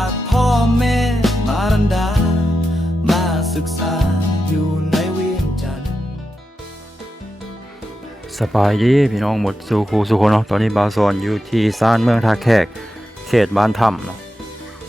ากพ่อแม่มารันดา มาศึกษาอยู่ในเวียงจันทร์สบายดีพี่น้องหมดสู่ครูสุขนเนาะตอนนี้บาซอนอยู่ที่ซานเมืองท่าแขกเขตบ้านถ้ำเนาะ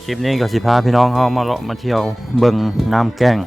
คลิปนี้กับสิพาพี่น้องเข้ามาเลาะมาเที่ยวเบิงน้ำแก้ง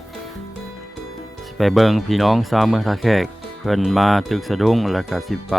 ไปเบิงพี่น้องซานเมืองท่าแขกเพื่อนมาตึกสะดุ้งแล้วก็สิไป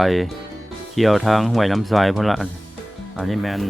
เที่ยวทางห้วยน้ำใสพนละอันนี้แมน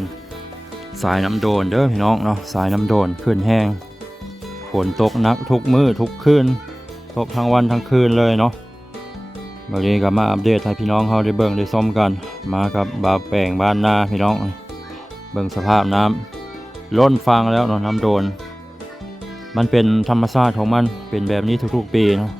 สายน้ำโดนเด้อพี่น้องเนาะสายน้ำโดนขึ้นแห้งฝนตกนักทุกมื้อทุกคืนตกทั้งวันทั้งคืนเลยเนาะวันนี้ก็มาอัปเดตให้พี่น้องเขาได้เบิ่งได้ส้มกัน มากับบาแปลงบ้านนาพี่น้อง เบิ่งสภาพน้ำล้นฟังแล้วเนาะน้ำโดน มันเป็นธรรมชาติของมันเป็นแบบนี้ทุกๆปีเนาะ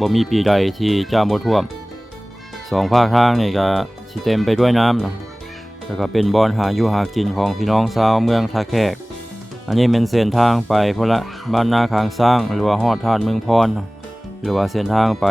บ่มีปีใดที่จะบ่ท่วมสองภาคทางนี่ก็สิเต็มไปด้วยน้ำเนาะ แล้วก็เป็นบอนหาอยู่หากินของพี่น้องชาวเมืองท่าแขก อันนี้เป็นเส้นทางไปพุ่นละบ้านนาคางสร้างหรือว่าฮอดทาดเมืองพร หรือว่าเส้นทางไป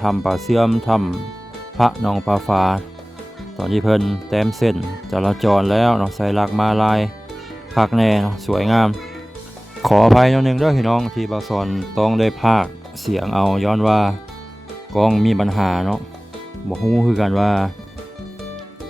ทำป่าเสื่อมทำพระนองปลาฟาตอนที่เพิ่นแต้มเส้นจราจรแล้วเนาะใส่หลักมาลายคักแน่เนาะสวยงาม ขออภัยนิดนึงด้อพี่น้องที่บาสอนต้องได้ภาคเสียงเอาย้อนว่ากล้องมีปัญหาเนาะบอกฮู้คือกันว่า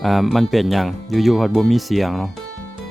อ่ามันเป็นอย่างอยู่ๆพัดบ่มีเสียงเนาะ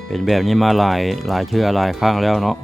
เป็นแบบนี้มาหลายหลายเชื่อหลายครั้งแล้วเนาะ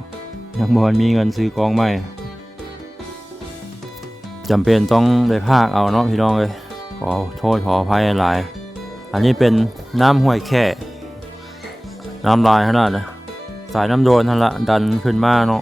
ยังบ่มีเงินซื้อกองใหม่จำเป็นต้องได้ภาคเอาเนาะพี่น้องเลยขอโทษขออภัยหลาย อันนี้เป็นน้ำห้วยแค่ น้ำลายขนาดนะสายน้ำโดนทันละดันขึ้นมาเนาะ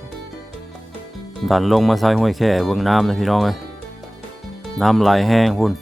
ดันลงมาใส่ห้วยแค่เบื้องน้ำนะพี่น้องเลยน้ำไหลแห้งพุ่น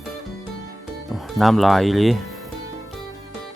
น้ำลายอีหลี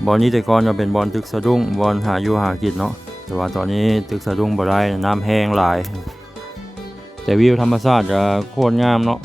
บอลนี้แต่ก่อนจะเป็นบอลตึกสะดุ้งบอลหาอยู่หากินเนาะแต่ว่าตอนนี้ตึกสะดุ้งบ่ได้น้ำแห้งหลาย แต่วิวธรรมชาติจะโคตรงามเนาะ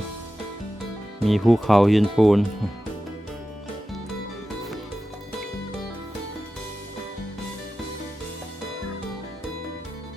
มีภูเขาหินปูน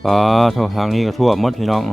ปลาโททางนี้ก็ทั่วมดพี่น้อง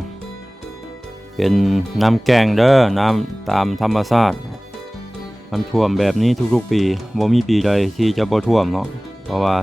เป็นน้ำแกงเด้อน้ำตามธรรมชาติ มันท่วมแบบนี้ทุกๆปีบ่มีปีใดที่จะบ่ท่วมเนาะเพราะว่า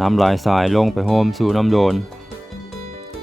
น้ำลายสายลงไปโฮมสู่น้ำโดน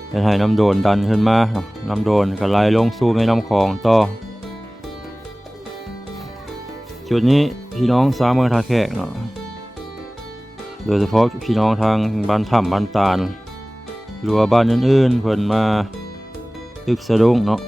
เป็นให้น้ำโดนดันขึ้นมา น้ำโดนก็ไหลลงสู่แม่น้ำคลองต่อ จุดนี้พี่น้องสามเมืองท่าแขกเนาะ โดยเฉพาะพี่น้องทางบ้านถ้ำบ้านตาลรือว่าบ้านอื่นๆเพิ่นมาตึกสะดุ้งเนาะ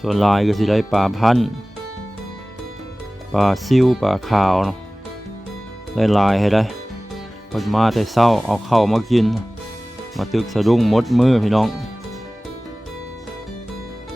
ส่วนลายก็สิได้ปลาพันธุ์ ปลาซิวปลาขาวเนาะได้ลายให้ได้พิ่นมาแต่เช้าเอาเข้ามากิน มาตึกสะดุ้งมดมือพี่น้อง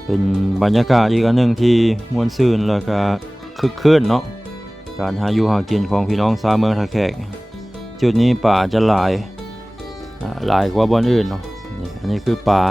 เป็นบรรยากาศอีกอันหนึ่งที่มวนซื่นแล้วก็คึกคืนเนาะการหาอยู่หากินของพี่น้องชาวเมืองท่าแขก จุดนี้ป่าจะหลายหลายกว่าบอนอื่นเนาะนี่อันนี้คือป่า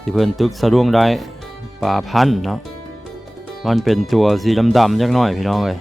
ที่เพิ่นตึกสะดุ้งได้ป่าพันธุ์เนาะ มันเป็นตัวสีดำๆจักหน่อยพี่น้องเลย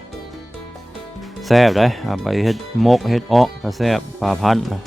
แซ่บได้เอาไปเฮ็ดมกเฮ็ดอ้อก็แซ่บป่าพันธุ์เนะ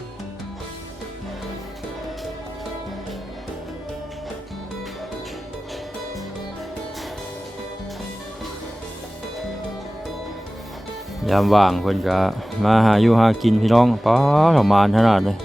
ยามว่างเพิ่นก็มาหาอยู่หากินพี่น้องป้าประมาณขนาดเลย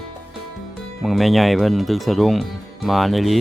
มึงแม่ใหญ่เพิ่นตึกสะดุ้งมาในลี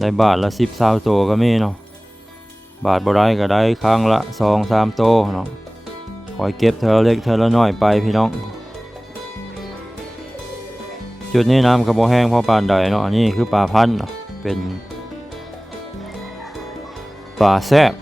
ได้บาทละ10 20โตก็มีเนาะ บาทบ่ได้ก็ได้ครั้งละ2 3โตเนาะคอยเก็บเธอเล็กเธอละน้อยไปพี่น้อง จุดนี้น้ำก็บ่แห้งเพราะปานใดเนาะอันนี้คือปลาพันธุ์เนาะเป็นปลาแซบ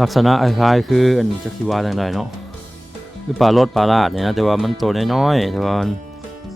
ลักษณะคล้ายๆคืออันจักสิวาจังใดเนาะคือปลารสปลาลาดเนี่ยนะแต่ว่ามันตัวน้อยๆแต่ว่า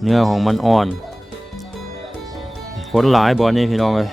เนื้อของมันอ่อนขนหลายบอลนี่พี่น้องเลย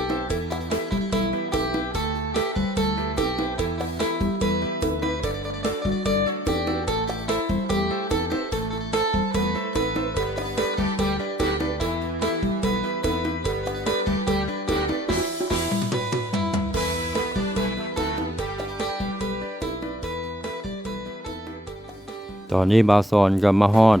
ตอนนี้บาซอนกับมาฮอด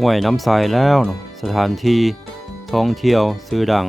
ห้วยน้ำใสแล้วเนาะสถานที่ท่องเที่ยวชื่อดัง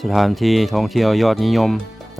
สถานที่ท่องเที่ยวยอดนิยม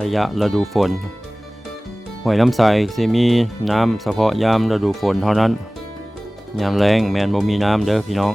ระยะฤดูฝนห้วยน้ำใสสิมีน้ำเฉพาะยามฤดูฝนเท่านั้น ยามแรงแมนบ่มีน้ำเด้อพี่น้อง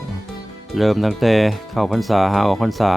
เริ่มตั้งแต่เข้าพรรษาหาออกพรรษา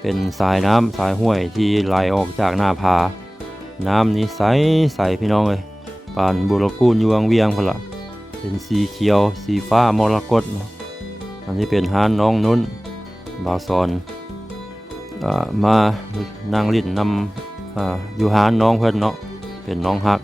เป็นสายน้ำสายห้วยที่ไหลออกจากหน้าผา น้ำนี้ใสใสพี่น้องเลยปานบุรกูลยวงเวียงพละ เป็นสีเขียว สีฟ้ามรกตอันนี้เป็นฮานน้องนุ่นบาซอนอมานั่งลิ้นนำออยู่ฮานน้องเพิ่นเนาะเป็นน้องฮัก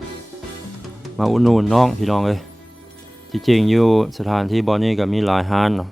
มาอุนุนน้องพี่น้องเลยที่จริงอยู่สถานที่บอนี้ก็มีหลายฮานเนาะ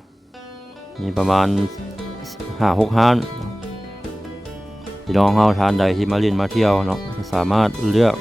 มีประมาณห้าหกฮานพี่น้องเฮาทานใดที่มาลินมาเที่ยวเนาะสามารถเลือก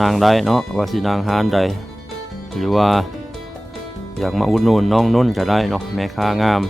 นางใดเนาะว่าสินางฮานใด หรือว่าอยากมาอุดหนุนน้องนุ่นก็ได้เนาะแม่ค้างาม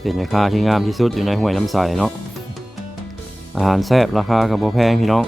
เป็นแม่ค้าที่งามที่สุดอยู่ในห้วยน้ำใสเนาะอาหารแซ่บราคากับบ่แพงพี่น้อง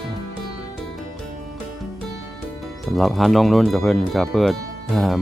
สำหรับฮานน้องนุ่นกับเพิ่นก็เปิด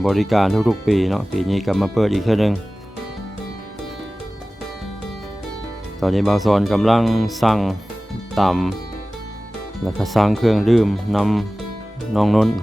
บริการทุกๆปีเนาะปีนี้ก็มาเปิดอีกเทื่อนึงตอนนี้บาวซอนกำลังสั่งตำแล้วก็สั่งเครื่องดื่มนำน้องนนท์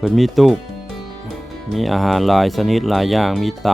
เพิ่นมีตู้มีอาหารหลายชนิดหลายอย่างมีต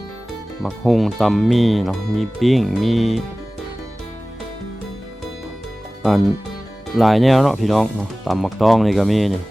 ำมักฮุงตำมี่เนาะมีปิ้งมีอันหลายแนวเนาะพี่น้องเนาะตำมักตองนี่ก็มีนี่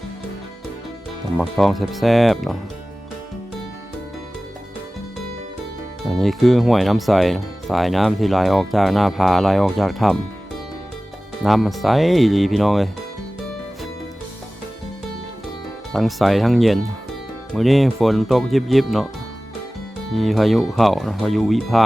ตำมักตองแซ่บๆเนาะอันนี้คือห้วยน้ำใสนะสายน้ำที่ไหลออกจากหน้าผาไหลออกจากถ้ำน้ำมันใสดีพี่น้องเลย ทั้งใสทั้งเย็นมื้อนี้ฝนตกยิบๆเนาะมีพายุเข้าพายุวิภา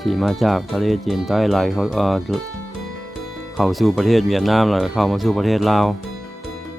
ที่มาจากทะเลจีนใต้ไหลเขาเอ่อเข้าสู่ประเทศเวียดนามแล้วเข้ามาสู่ประเทศลาว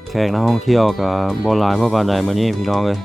แขกนักท่องเที่ยวกับบ่หลายเพราะปานใดมื้อนี้พี่น้องเลย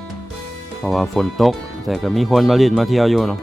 เพราะว่าฝนตก แต่ก็มีคนมาลิดมาเที่ยวอยู่เนาะ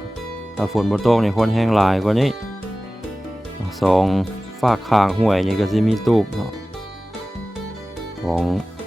ถ้าฝนบ่ตกนี่คนแห้งหลายกว่านี้สองฝากข้างห้วยนี่ก็สิมีตูบเนาะของ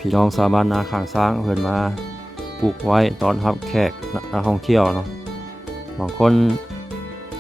พี่น้องสามัญนาข้างช้างเพิ่อนมาปลูกไว้ตอนรับแขกนักท่องเที่ยวเนาะบางคน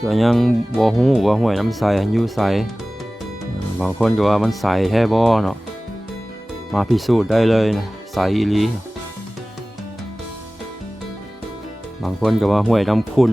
ก็ยังบ่ฮู้ว่าห้วยน้ำใสอยู่ใสบางคนก็ว่ามันใสแท้บ่เนาะมาพิสูจน์ได้เลยนะใสอีหลีบางคนก็ว่าห้วยน้ำคุณ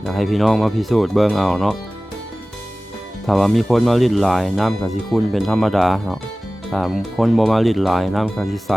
อยากให้พี่น้องมาพิสูจน์เบิ่งเอาเนาะถ้าว่ามีคนมาลิดหลายน้ำกสิคุณเป็นธรรมดาเนาะ ถ้าคนบ่มาลิดหลายน้ำกสิใส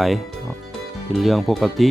เป็นเรื่องปกติ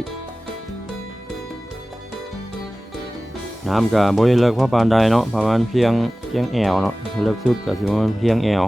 น้ำกับบ่ได้เลิกพราะปานใดเนาะประมาณเพียงเพียงแอวเนาะเลิกสุดก็สิประมาณเพียงแอว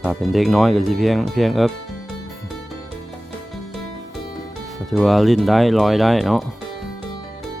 ถ้าเป็นเด็กน้อยก็สิเพียงเพียงเอิกก็ถือว่าลิ้นได้ลอยได้เนาะ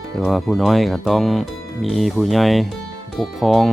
แต่ว่าผู้น้อยก็ต้องมีผู้ใหญ่ปกครอง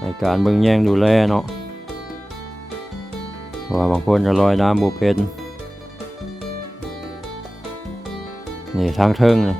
ในการเบิ่งแย่งดูแลเนาะ ว่าบางคนจะลอยน้ำบ่เป็นนี่ทางเทิงนี่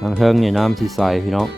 ทางเทิงนี่น้ำสิใสพี่น้อง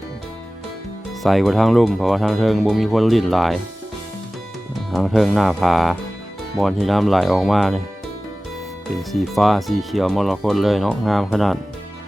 ใสกว่าทางลุ่มเพราะว่าทางเทิงบ่มีคนลิ้นหลาย ทางเทิงหน้าผาบอนที่น้ำไหลออกมาเนี่ยเป็นสีฟ้าสีเขียวมรกตเลยเนาะงามขนาด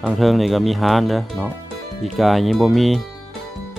ทางเทิงนี่ก็มีฮานเด้อเนาะอีกายนี้บ่มี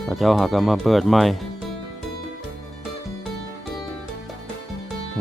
พระเจ้าหากมาเปิดใหม่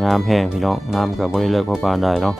งามแห้งพี่น้องงามกับบริเลิกพอปานใดเนาะ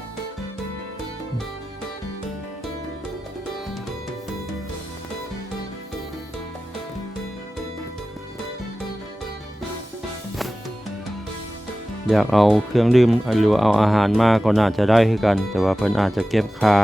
อยากเอาเครื่องดื่มหรือเอาอาหารมาก็น่าจะได้คือกัน แต่ว่าเพิ่นอาจจะเก็บคา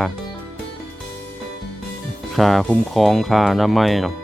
คาคุ้มครองคาอนามัยเนาะ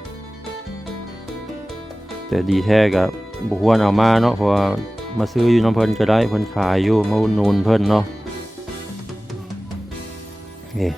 แต่ดีแท้กับบุควรเอามาเนาะเพราะว่า มาซื้ออยู่น้ำเพิ่นก็ได้เพิ่นขายอยู่มาอุดหนุนเพิ่นเนาะเอ้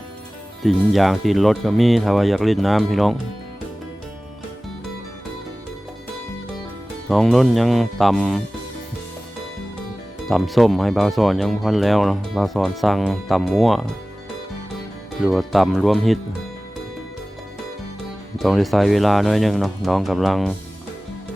ตินยางตินรถก็มีถ้าว่าอยากเล่นน้ำพี่น้อง น้องนุ่นยังตำตำส้มให้บาวสอนยังพันแล้วเนาะบาวสอนสั่งตำมั่วหรือว่าตำรวมฮิตต้องได้ใช้เวลาหน่อยหนึงเนาะน้องกำลัง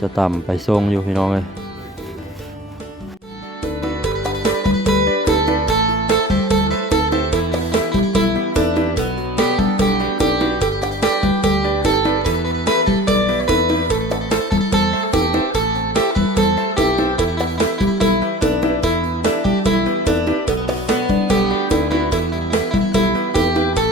จะต่ำไปส่งอยู่พี่น้องเลย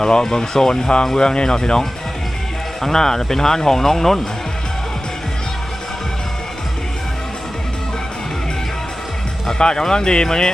มาเลาะเบิงโซนทางเมืองนี่เนาะพี่น้องข้างหน้าจะเป็นห้านของน้องนุ่นอากาศกำลังดีมานี้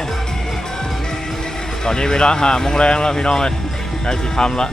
ตอนนี้เวลาหามงแรงแล้วพี่น้องเลยใกล้สิทำละ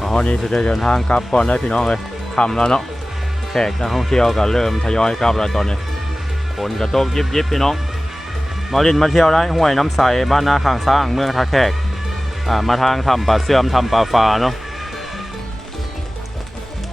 อ๋อนี่จะได้เดินทางกลับก่อนได้พี่น้องเลยทำแล้วเนาะ แขกนักท่องเที่ยวก็เริ่มทยอยกลับแล้วตอนนี้ฝนกระโตกยิบยิบพี่น้อง มาลินมาเที่ยวได้ห้วยน้ำใสบ้านนาข้างสร้างเมืองท่าแขกอ่ามาทางทำป่าเสื่อมทำป่าฟ้าเนาะ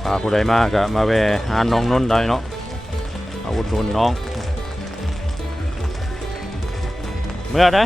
ป่าผู้ใดมากก็มาแวะหาน้องนุ่นได้เนาะเอาอุดหนุนน้อง เมื่อได้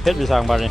เพชรวิสังบานี่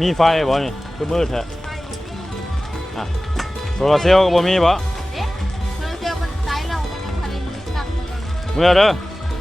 มีไฟบ่นี่คือมืดแท้อะโซลาร์เซลล์ก็บ่มีบ่เอ๊ะเธอเจอมันไซส์เรามันยังพันมือตักมันเลยเมื่อเด้อ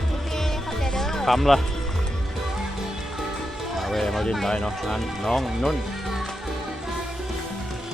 โอเคเข้าใจเด้อคำละมาเวมาดินได้เนาะนั่นน้องนุ่น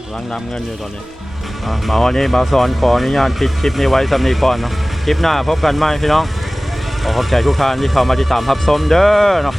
กำลังนำเงินอยู่ตอนนี้อะมาวันนี้บาวสอนขออนุญาตปิดคลิปนี้ไว้สำนีก่อนเนาะคลิปหน้าพบกันใหม่พี่น้องขอขอบใจทุกท่านที่เข้ามาติดตามรับชมเด้อเนาะ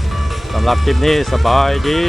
สำหรับคลิปนี้สบายดี